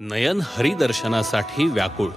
नयन हरिदर्शनासाठी व्याकुळ.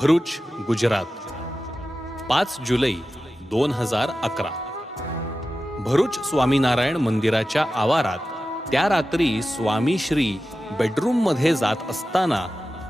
भरूच गुजरात. पाच जुलै दोन हजार अकरा. भरूच स्वामीनारायण मंदिराच्या आवारात त्या रात्री स्वामी श्री बेडरूममध्ये जात असताना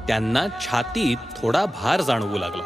त्यांना छातीत थोडा भार जाणवू लागला.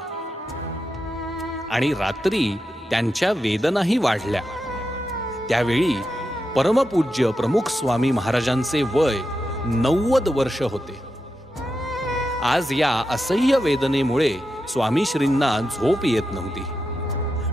आणि रात्री त्यांच्या वेदनाही वाढल्या. त्यावेळी परमपूज्य प्रमुख स्वामी महाराजांचे वय नव्वद वर्ष होते. आज या असह्य वेदनेमुळे स्वामीश्रींना झोप येत नव्हती.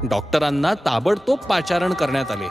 डॉक्टरांना ताबडतोब पाचारण करण्यात आले.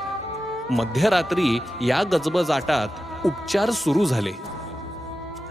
मध्यरात्री या गजबजाटात उपचार सुरू झाले.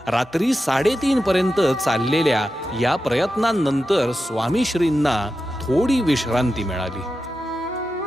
रात्री साडेतीन पर्यंत चाललेल्या या प्रयत्नांनंतर स्वामीश्रींना थोडी विश्रांती मिळाली.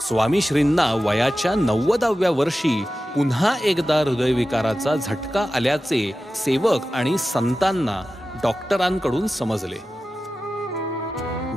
स्वामीश्रींना वयाच्या नव्वदाव्या वर्षी पुन्हा एकदा हृदयविकाराचा झटका आल्याचे सेवक आणि संतांना डॉक्टरांकडून समजले.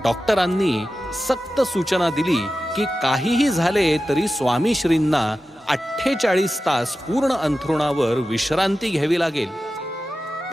डॉक्टरांनी सक्त सूचना दिली की काहीही झाले तरी स्वामीश्रींना अठ्ठेचाळीस तास पूर्ण अंथरुणावर विश्रांती घ्यावी लागेल.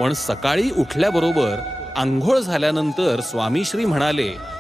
पण सकाळी उठल्याबरोबर आंघोळ झाल्यानंतर स्वामीश्री म्हणाले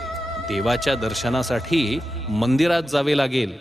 देवाच्या दर्शनासाठी मंदिरात जावे लागेल.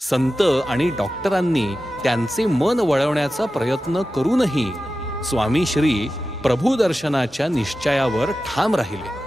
संत आणि डॉक्टरांनी त्यांचे मन वळवण्याचा प्रयत्न करूनही स्वामी श्री प्रभू दर्शनाच्या निश्चयावर ठाम राहिले.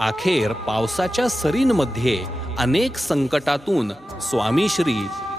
अखेर पावसाच्या सरींमध्ये अनेक संकटातून स्वामी श्री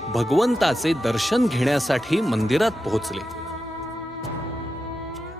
भगवंताचे दर्शन घेण्यासाठी मंदिरात पोहोचले.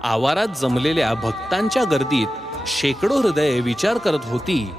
आवारात जमलेल्या भक्तांच्या गर्दीत शेकडो हृदय विचार करत होती.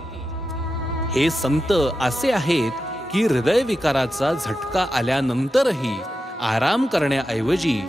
हे संत असे आहेत की हृदयविकाराचा झटका आल्यानंतरही आराम करण्याऐवजी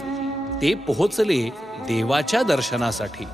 ते पोहोचले देवाच्या दर्शनासाठी.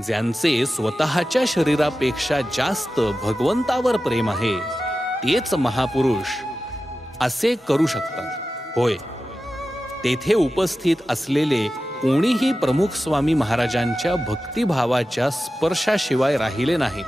ज्यांचे स्वतःच्या शरीरापेक्षा जास्त भगवंतावर प्रेम आहे तेच महापुरुष असे करू शकतात. होय तेथे उपस्थित असलेले कोणीही प्रमुख स्वामी महाराजांच्या भक्तिभावाच्या स्पर्शाशिवाय राहिले नाहीत.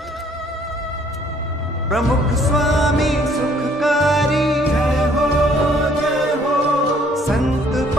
प्रमुख स्वामी सुखकारी। जय हो जय हो। संत